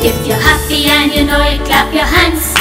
If you're happy and you know it, clap your hands.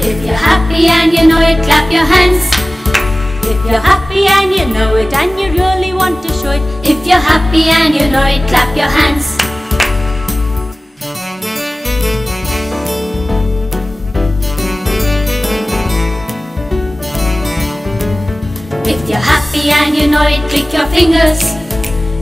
If you're happy and you know it, clap your hands. If you're happy and you know it and you really want to show it, If you're happy and you know it, clap your hands. If you're happy and you know it, click your fingers.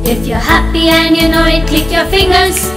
If you're happy and you know it, click your fingers.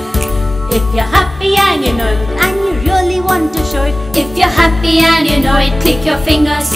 If you're happy and you know it and you really want to show it, If you're happy and you know it, click your fingers.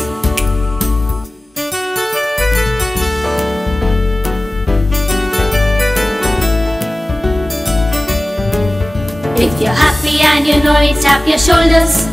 If you're happy and you know it, tap your shoulders.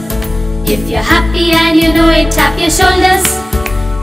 If you're happy and you know it, tap your shoulders.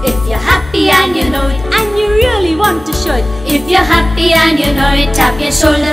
if you're happy and you know it and you really want to show it, If you're happy and you know it, tap your shoulders.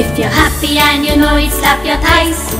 If you're happy and you know it, slap your thighs.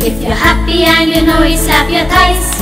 If you're happy and you know it, slap your thighs.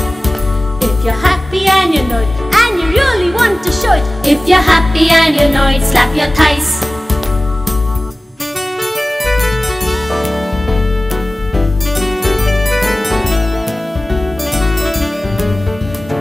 if you're happy and you know it and you really want to show it, If you're happy and you know it, slap your thighs.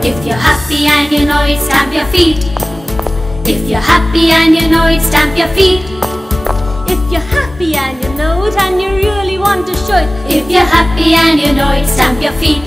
If you're happy and you know it, stamp your feet. If you're happy and you know it, stamp your feet. if you're happy and you really want to show it, If you're happy and you know it, stamp your feet.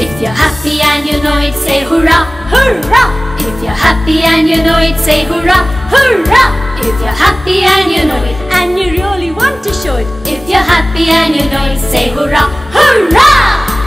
If you're happy and you know it, say hurrah, hurrah. If you're happy and you know it, say hurrah, hurrah. If you're happy and you know it, and you really want to show it, if you're happy and you know it, say hurrah, hurrah.